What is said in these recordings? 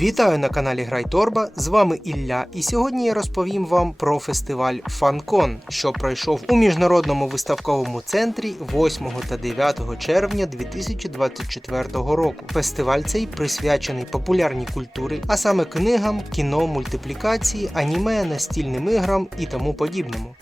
Вітаю на каналі Грай Торба. З вами Ілля, і сьогодні я розповім вам про фестиваль FanCon, що пройшов у міжнародному виставковому центрі 8 та 9 червня 2024 року. Фестиваль цей присвячений популярній культурі, а саме книгам, кіно, мультиплікації, аніме, настільним іграм і тому подібному.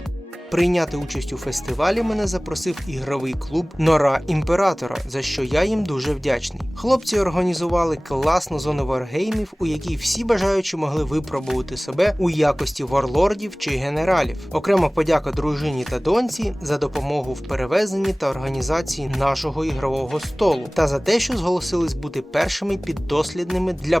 Прийняти участь у фестивалі мене запросив ігровий клуб Нора Імператора, за що я їм дуже вдячний. Хлопці організували класну зону варгеймів, у якій всі бажаючі могли випробувати себе у якості варлордів чи генералів. Окрема подяка дружині та доньці за допомогу в перевезенні та організації нашого ігрового столу, та за те, що зголосились бути першими піддослідними для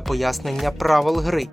пояснення правил гри.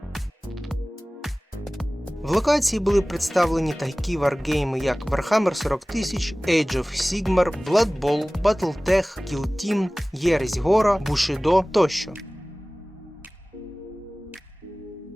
В локації були представлені такі варгейми, як Warhammer 40 000, Age of Sigmar, Blood Bowl, Battletech, Kill Team, Єресь Гора, Bushido тощо.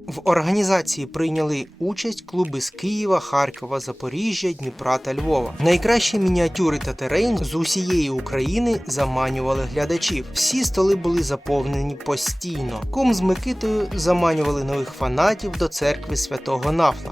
В організації прийняли участь клуби з Києва, Харкова, Запоріжжя, Дніпра та Львова. Найкращі мініатюри та терейн з усієї України заманювали глядачів. Всі столи були заповнені постійно. Кум з Микитою заманювали нових фанатів до церкви святого Нафла.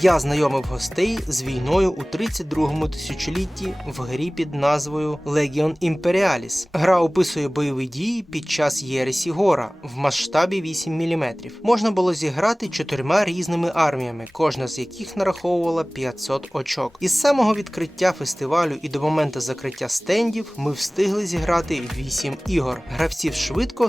Я знайомив гостей з війною у 32-му тисячолітті в грі під назвою Legion Imperialis. Гра описує бойові дії під час Єресі Гора в масштабі 8 мм. Можна було зіграти чотирма різними арміями, кожна з яких нараховувала 500 очок. Із самого відкриття фестивалю і до моменту закриття стендів ми встигли зіграти 8 ігор. Гравців швидко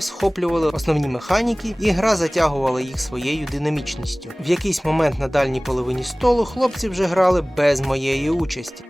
схоплювали основні механіки, і гра затягувала їх своєю динамічністю. В якийсь момент на дальній половині столу хлопці вже грали без моєї участі.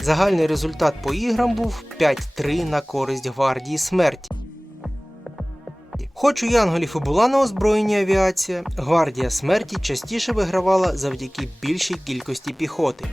Загальний результат по іграм був 5-3 на користь гвардії смерті. Хоч у Янголів і була на озброєнні авіація, гвардія смерті частіше вигравала завдяки більшій кількості піхоти.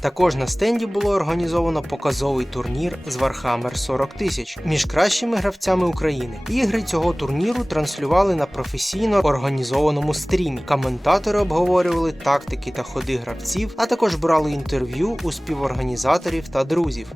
Також на стенді було організовано показовий турнір з Warhammer 40 тисяч між кращими гравцями України. Ігри цього турніру транслювали на професійно організованому стрімі. Коментатори обговорювали тактики та ходи гравців, а також брали інтерв'ю у співорганізаторів та друзів.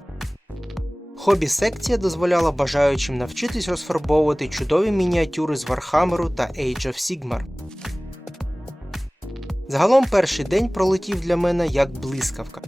Хобі-секція дозволяла бажаючим навчитись розфарбовувати чудові мініатюри з Вархамеру та Age of Sigmar. Загалом перший день пролетів для мене як блискавка.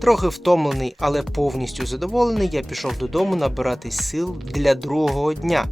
Трохи втомлений, але повністю задоволений, я пішов додому набиратись сил для другого дня.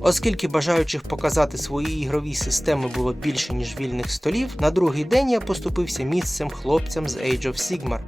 Оскільки бажаючих показати свої ігрові системи було більше, ніж вільних столів, на другий день я поступився місцем хлопцям з Age of Sigmar.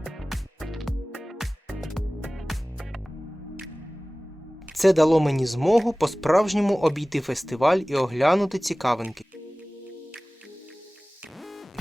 Це дало мені змогу по-справжньому обійти фестиваль і оглянути цікавинки.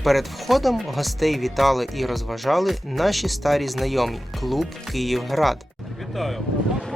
Перед входом гостей вітали і розважали наші старі знайомі клуб Київград. Вітаю!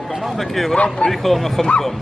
Команда Київград приїхала на Фанком.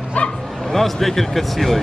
У нас декілька цілей.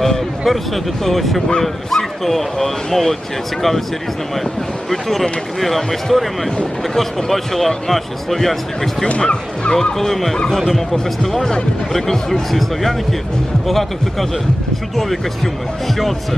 Е, Перше, для того, щоб всі, хто е, молодь цікавиться різними культурами, книгами, історіями, також побачила наші слов'янські костюми. І от коли ми ходимо по фестивалю реконструкції слов'яники, багато хто каже, чудові костюми. Що це?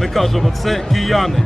Ми кажемо, це кияни.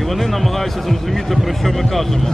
І вони намагаються зрозуміти, про що ми кажемо.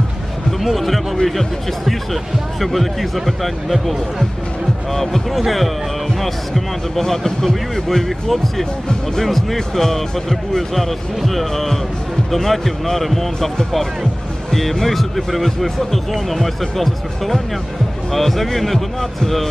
Тому треба виїжджати частіше, щоб таких запитань не було. По-друге, е, у нас з команди багато хто воює, бойові хлопці. Один з них е, потребує зараз дуже е, донатів на ремонт автопарку. І ми сюди привезли фотозону, майстер-класи з фехтування. За вільний донат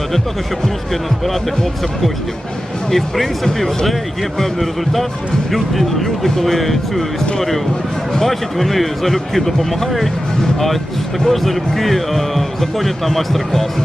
для того, щоб трошки назбирати хлопцям коштів. І в принципі вже є певний результат. Люди, люди коли цю історію бачать, вони залюбки допомагають, а також залюбки заходять на майстер-класи.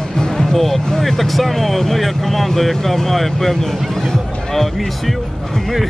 От. Ну і так само ми як команда, яка має певну е, місію. Ми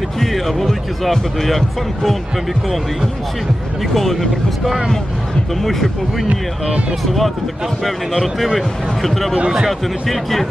такі великі заходи, як Фанкон, Комікон і інші, ніколи не пропускаємо, тому що повинні просувати також певні наративи, що треба вивчати не тільки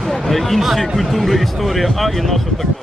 інші культури, історії, а і нашу також.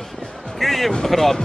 Київ, град.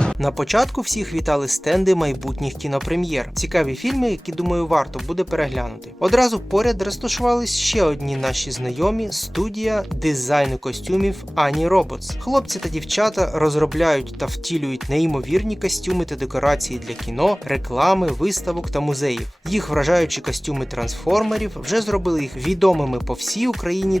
На початку всіх вітали стенди майбутніх кінопрем'єр. Цікаві фільми, які думаю, варто буде переглянути. Одразу поряд розташувались ще одні наші знайомі студія дизайну костюмів Ані Роботс. Хлопці та дівчата розробляють та втілюють неймовірні костюми та декорації для кіно, реклами, виставок та музеїв. Їх вражаючі костюми трансформерів вже зробили їх відомими по всій Україні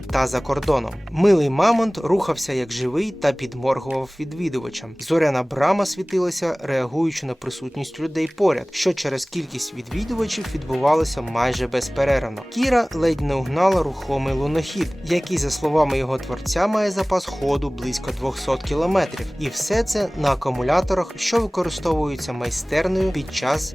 та за кордоном. Милий Мамонт рухався як живий та підморгував відвідувачам. Зоряна брама світилася, реагуючи на присутність людей поряд, що через кількість відвідувачів відбувалося майже безперервно. Кіра ледь не угнала рухомий лунохід, який, за словами його творця, має запас ходу близько 200 кілометрів. І все це на акумуляторах, що використовуються майстерною під час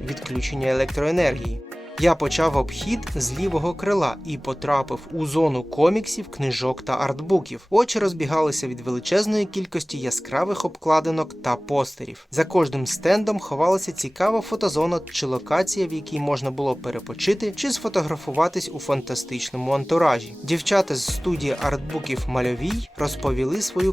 відключення електроенергії. Я почав обхід з лівого крила і потрапив у зону коміксів, книжок та артбуків. Очі розбігалися від величезної кількості яскравих обкладинок та постерів. За кожним стендом ховалася цікава фотозона чи локація, в якій можна було перепочити чи сфотографуватись у фантастичному антуражі. Дівчата з студії артбуків Мальовій розповіли свою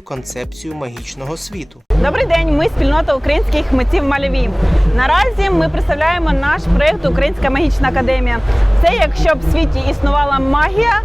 концепцію магічного світу. Добрий день, ми спільнота українських митців Мальові. Наразі ми представляємо наш проєкт Українська магічна академія. Це якщо б в світі існувала магія,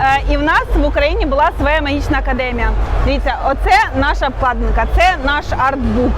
е, і в нас в Україні була своя магічна академія. Дивіться, оце наша вкладинка, це наш артбук.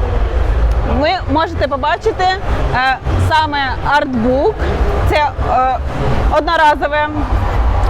Ви можете побачити е, саме артбук. Це е, одноразове,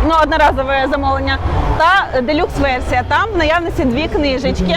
ну, одноразове замовлення та делюкс версія. Там в наявності дві книжечки.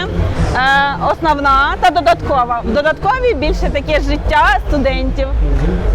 Основна та додаткова. В додатковій більше таке життя студентів.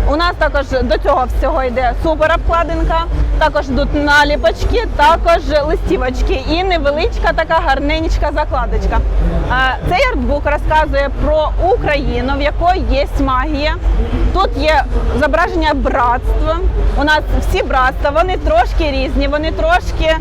У нас також до цього всього йде супер обкладинка, також йдуть наліпочки, також листівочки і невеличка така гарненька закладочка. Цей артбук розказує про Україну, в якої є магія. Тут є зображення братства. У нас всі братства, вони трошки різні, вони трошки е,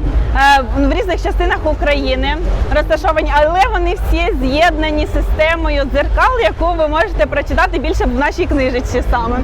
в різних частинах України розташовані, але вони всі з'єднані системою дзеркал, яку ви можете прочитати більше в нашій книжечці саме.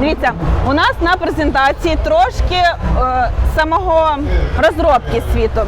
Дивіться, у нас на презентації трошки е, самого розробки світу.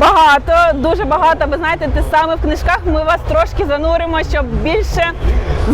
Багато, дуже багато. Ви знаєте, те саме в книжках ми вас трошки зануримо, щоб більше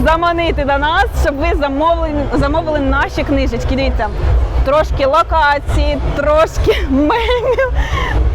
заманити до нас, щоб ви замовили, замовили наші книжечки. Дивіться, трошки локації, трошки мемів,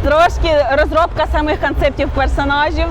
трошки розробка самих концептів персонажів.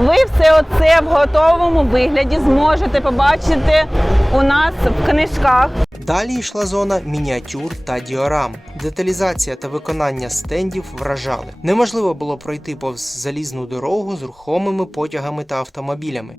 Ви все це в готовому вигляді зможете побачити у нас в книжках. Далі йшла зона мініатюр та діорам. Деталізація та виконання стендів вражали. Неможливо було пройти повз залізну дорогу з рухомими потягами та автомобілями.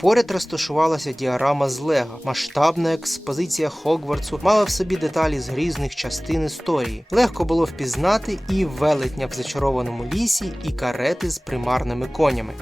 Поряд розташувалася діарама з Лего. Масштабна експозиція Хогвартсу мала в собі деталі з різних частин історії. Легко було впізнати і велетня в зачарованому лісі, і карети з примарними конями.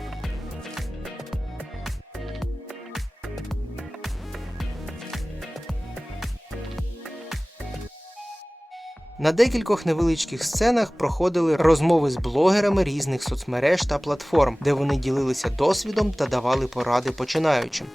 На декількох невеличких сценах проходили розмови з блогерами різних соцмереж та платформ, де вони ділилися досвідом та давали поради починаючим.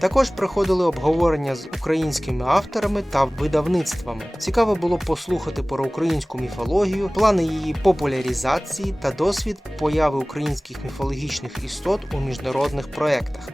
Також проходили обговорення з українськими авторами та видавництвами. Цікаво було послухати про українську міфологію, плани її популяризації та досвід появи українських міфологічних істот у міжнародних проєктах.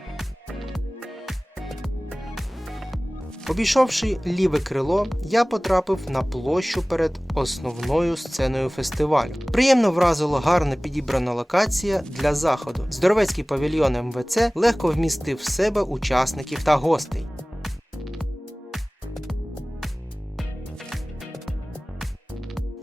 Обійшовши ліве крило, я потрапив на площу перед основною сценою фестивалю. Приємно вразило гарно підібрана локація для заходу. Здоровецький павільйон МВЦ легко вмістив в себе учасників та гостей.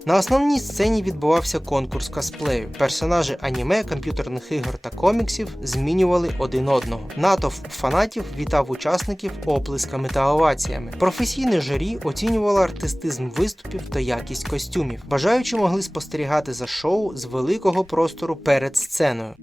На основній сцені відбувався конкурс косплею. Персонажі аніме, комп'ютерних ігор та коміксів змінювали один одного. Натовп фанатів вітав учасників оплесками та оваціями. Професійне журі оцінювало артистизм виступів та якість костюмів. Бажаючі могли спостерігати за шоу з великого простору перед сценою.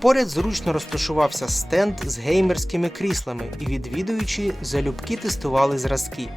Поряд зручно розташувався стенд з геймерськими кріслами, і відвідуючі залюбки тестували зразки.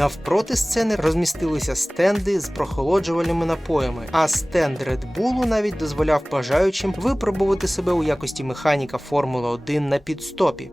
Навпроти сцени розмістилися стенди з прохолоджувальними напоями, а стенд Red Bull навіть дозволяв бажаючим випробувати себе у якості механіка Формули 1 на підстопі.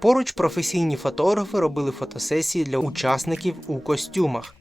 Поруч професійні фотографи робили фотосесії для учасників у костюмах.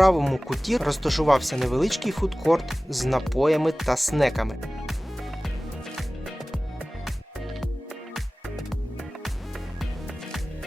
Правому куті розташувався невеличкий фудкорт з напоями та снеками.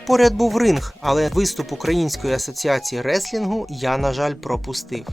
Поряд був ринг, але виступ Української асоціації реслінгу я, на жаль, пропустив.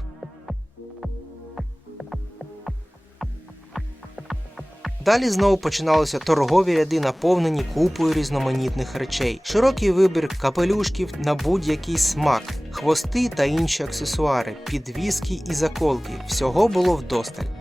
Далі знову починалися торгові ряди, наповнені купою різноманітних речей, широкий вибір капелюшків на будь-який смак, хвости та інші аксесуари, підвіски і заколки. Всього було вдосталь.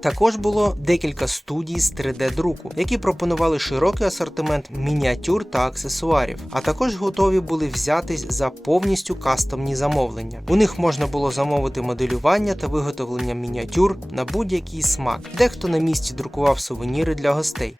Також було декілька студій з 3D-друку, які пропонували широкий асортимент мініатюр та аксесуарів, а також готові були взятись за повністю кастомні замовлення. У них можна було замовити моделювання та виготовлення мініатюр на будь-який смак. Дехто на місці друкував сувеніри для гостей.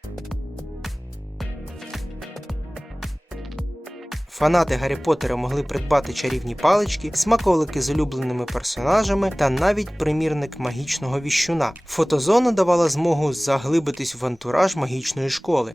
Фанати Гаррі Поттера могли придбати чарівні палички, смаколики з улюбленими персонажами та навіть примірник магічного віщуна. Фотозона давала змогу заглибитись в антураж магічної школи.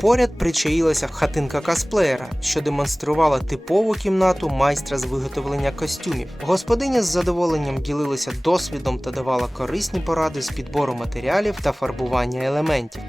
Поряд причаїлася хатинка косплеєра, що демонструвала типову кімнату майстра з виготовлення костюмів. Господиня з задоволенням ділилася досвідом та давала корисні поради з підбору матеріалів та фарбування елементів.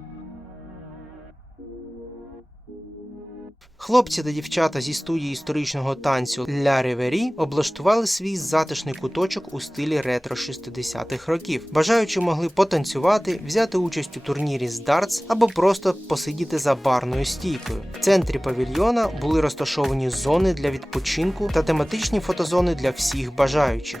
Хлопці та дівчата зі студії історичного танцю Ля Ревері облаштували свій затишний куточок у стилі ретро 60-х років. Бажаючі могли потанцювати, взяти участь у турнірі з дартс або просто посидіти за барною стійкою. В центрі павільйона були розташовані зони для відпочинку та тематичні фотозони для всіх бажаючих.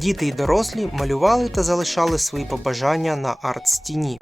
Діти й дорослі малювали та залишали свої побажання на арт-стіні.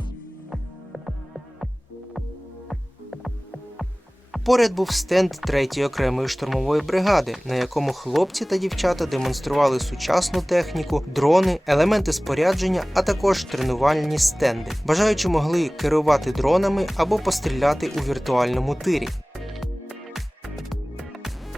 Поряд був стенд 3-ї окремої штурмової бригади, на якому хлопці та дівчата демонстрували сучасну техніку, дрони, елементи спорядження, а також тренувальні стенди. Бажаючі могли керувати дронами або постріляти у віртуальному тирі.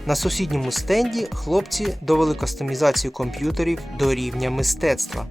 На сусідньому стенді хлопці довели кастомізацію комп'ютерів до рівня мистецтва.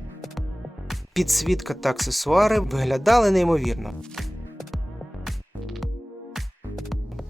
Підсвітка та аксесуари виглядали неймовірно.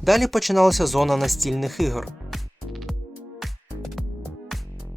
Далі починалася зона настільних ігор.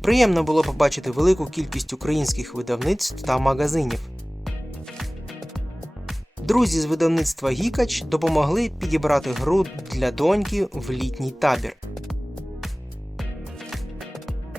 Приємно було побачити велику кількість українських видавництв та магазинів. Друзі з видавництва Гікач допомогли підібрати гру для доньки в літній табір.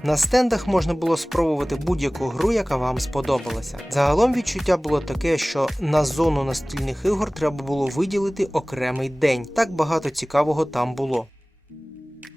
На стендах можна було спробувати будь-яку гру, яка вам сподобалася. Загалом відчуття було таке, що на зону настільних ігор треба було виділити окремий день. Так багато цікавого там було.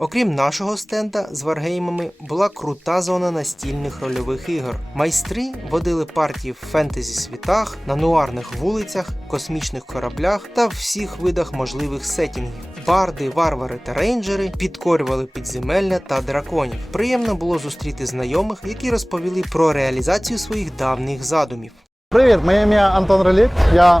Окрім нашого стенда з варгеймами, була крута зона настільних рольових ігор. Майстри водили партії в фентезі світах, на нуарних вулицях, космічних кораблях та всіх видах можливих сетінгів. Барди, варвари та рейнджери підкорювали підземелля та драконів. Приємно було зустріти знайомих, які розповіли про реалізацію своїх давніх задумів. Привіт, моє ім'я Антон Релік. Я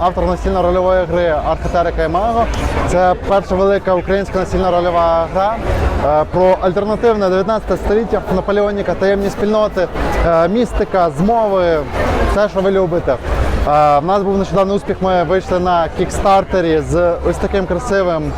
автор настільно-рольової гри Архетерика і Маго. Це перша велика українська настільна рольова гра е, про альтернативне 19 століття, Наполеоніка, таємні спільноти, е, містика, змови, все, що ви любите. Е, В нас був нещодавний успіх. Ми вийшли на кікстартері з ось таким красивим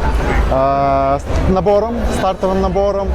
е, набором, стартовим набором.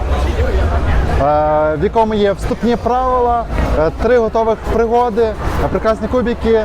Е, в якому є вступні правила, е, три готових пригоди, е, прекрасні кубики,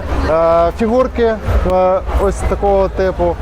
фігурки ось такого типу.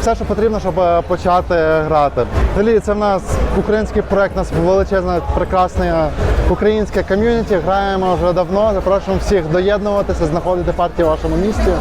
Все, що потрібно, щоб почати грати. Взагалі, це в нас український проект, у нас величезне, прекрасне українське ком'юніті. Граємо вже давно. Запрошуємо всіх доєднуватися, знаходити партії в вашому місті.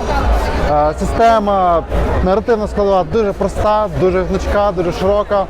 Система наративна складова дуже проста, дуже гнучка, дуже широка.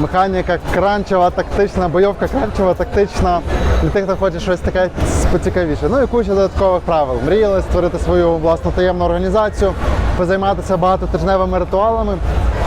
Механіка кранчева, тактична, бойовка кранчева, тактична. для тих, хто хоче щось таке поцікавіше. Ну і куча додаткових правил. Мріяли створити свою власну таємну організацію, позайматися багатотижневими ритуалами.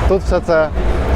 Тут все це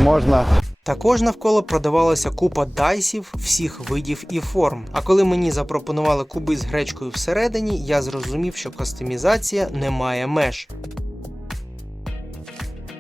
можна. Також навколо продавалася купа дайсів всіх видів і форм. А коли мені запропонували куби з гречкою всередині, я зрозумів, що кастомізація не має меж.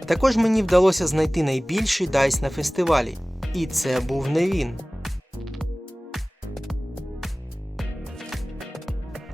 Також мені вдалося знайти найбільший дайс на фестивалі. І це був не він.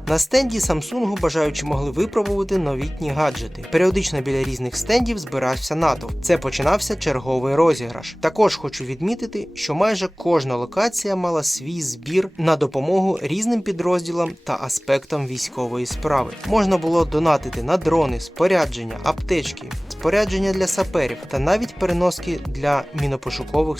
На стенді Samsung бажаючи могли випробувати новітні гаджети. Періодично біля різних стендів збирався натовп. Це починався черговий розіграш. Також хочу відмітити, що майже кожна локація мала свій збір на допомогу різним підрозділам та аспектам військової справи. Можна було донатити на дрони, спорядження, аптечки, спорядження для саперів та навіть переноски для мінопошукових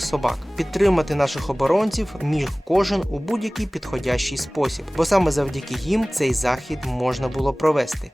собак. Підтримати наших оборонців міг кожен у будь-який підходящий спосіб, бо саме завдяки їм цей захід можна було провести.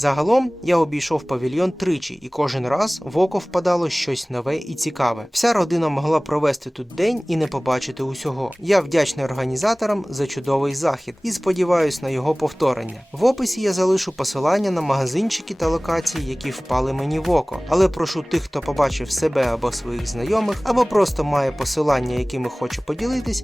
Загалом я обійшов павільйон тричі, і кожен раз в око впадало щось нове і цікаве. Вся родина могла провести тут день і не побачити усього. Я вдячний організаторам за чудовий захід і сподіваюсь на його повторення. В описі я залишу посилання на магазинчики та локації, які впали мені в око. Але прошу тих, хто побачив себе або своїх знайомих, або просто має посилання, якими хоче поділитись,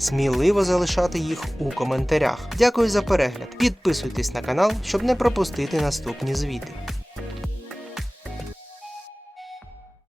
сміливо залишати їх у коментарях. Дякую за перегляд. Підписуйтесь на канал, щоб не пропустити наступні звіти.